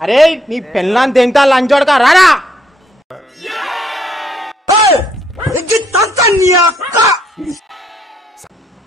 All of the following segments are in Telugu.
అరే నీ పెళ్ళాన్ని తింటా లంచోడక రారా.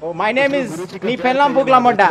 ఓ మై నేమ్ ఇస్ నీ పెళ్ళాం పూకులమ్మంట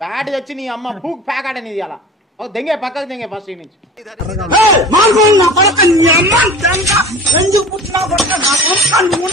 ప్యాట్ తెచ్చి నీ అమ్మ పూక్ ప్యాకెట్ అనేది అలా ఓ దెంగే పక్కకు దెంగే ఫస్ట్ ఈ నుంచి. ఎందుకు పుట్టినా కొడక నా కొడక నువ్వు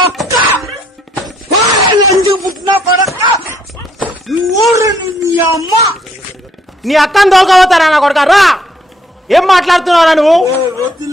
కొడక పుట్టినా నీ అమ్మ. నీ అక్కని తోలుకోపోతారా నా కొడుక? రా. ఏం మాట్లాడుతున్నావురా నువ్వు?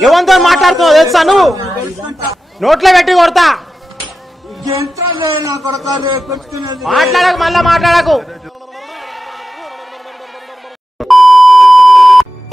ఎవరితో మాట్లాడుతున్నావు తెలుసా నువ్వు? నోట్లో పెట్టి కొడతా. మాట్లాడకు మళ్ళా మాట్లాడకు.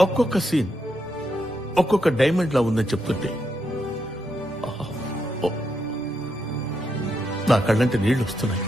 ఒక్కొక్క సీన్ ఒక్కొక్క డైమండ్ లా ఉందని చెప్తుంటే నా కళ్ళంటే నీళ్ళు వస్తున్నాయి.